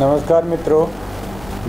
નમસ્કાર મિત્રો.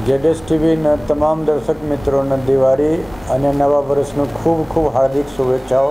જેડેસ ટીવીના તમામ દર્શક મિત્રોને દિવાળી અને નવા વર્ષનું ખૂબ ખૂબ હાર્દિક શુભેચ્છાઓ.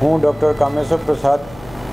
હું doctor Kameshwar Prasad,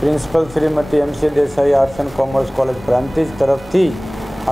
principal Shrimati MC Desai arts and commerce college Prantij તરફથી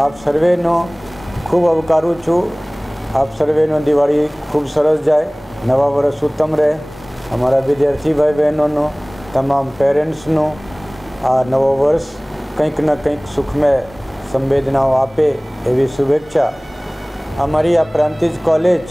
આપ સર્વેનો ખૂબ આવકારું છું. આપ સર્વેનો દિવાળી ખૂબ સરસ જાય, નવા વર્ષ ઉત્તમ રહે. અમારા વિદ્યાર્થી ભાઈ બહેનોનો તમામ પેરેન્ટ્સનો આ નવો વર્ષ કંઈક ને કંઈક સુખમય સંવેદનાઓ આપે એવી શુભેચ્છા. અમારી આ પ્રાંતિજ કોલેજ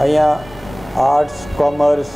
અહીંયા આર્ટ્સ, કોમર્સ,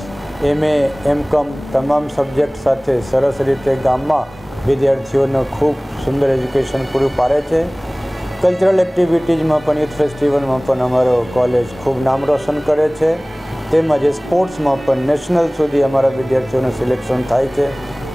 એમએ, એમકોમ તમામ સબ્જેક્ટ સાથે સરસ રીતે ગામમાં વિદ્યાર્થીઓને ખૂબ સુંદર એજ્યુકેશન પૂરું પાડે છે. કલ્ચરલ એક્ટિવિટીઝમાં પણ, યુથ ફેસ્ટિવલમાં પણ અમારો કોલેજ ખૂબ નામ રોશન કરે છે. તેમજ સ્પોર્ટ્સમાં પણ નેશનલ સુધી અમારા વિદ્યાર્થીઓનું સિલેક્શન થાય છે.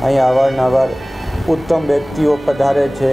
અહીંયા અવારનવાર ઉત્તમ વ્યક્તિઓ પધારે છે.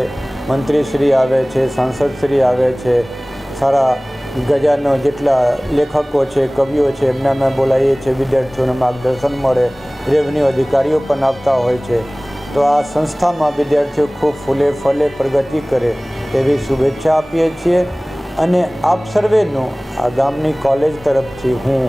મંત્રીશ્રી આવે છે, સાંસદશ્રી આવે છે, સારા ગજાનો જેટલા લેખકો છે, કવિઓ છે, એમને અમે બોલાવીએ છીએ, વિદ્યાર્થીઓને માર્ગદર્શન મળે, રેવન્યુ અધિકારીઓ પણ આપતા હોય છે. તો આ સંસ્થામાં વિદ્યાર્થીઓ ખૂબ ફૂલે ફલે પ્રગતિ કરે એવી શુભેચ્છા આપીએ છીએ અને આપ સર્વેનું આ ગામની કોલેજ તરફથી હું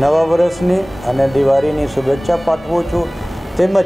નવા વર્ષની અને દિવાળીની શુભેચ્છા પાઠવું છું. તેમજ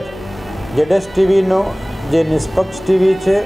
જેડેસ ટીવીનો જે નિષ્પક્ષ ટીવી છે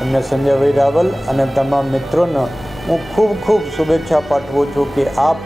એમને સંજયભાઈ રાવલ અને તમામ મિત્રોને હું ખૂબ ખૂબ શુભેચ્છા પાઠવું છું કે આપ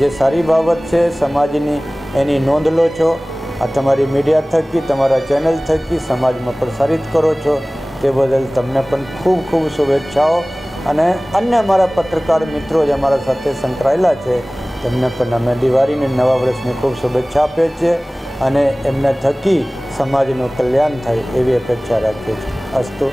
જે સારી બાબત છે, સમાજની એની નોંધ લો છો, આ તમારી મીડિયા થકી, તમારા ચેનલ થકી, સમાજમાં પ્રસારિત કરો છો, તે બદલ તમને પણ ખૂબ ખૂબ શુભેચ્છાઓ. અને અન્ય અમારા પત્રકાર મિત્રો જે અમારા સાથે સંકળાયેલા છે, તેમને પણ અમે દિવાળીને નવા વર્ષની ખૂબ શુભેચ્છા આપીએ છીએ અને એમને થકી સમાજનું કલ્યાણ થાય એવી અપેક્ષા રાખીએ છીએ. અસ્તુ,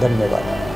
ધન્યવાદ.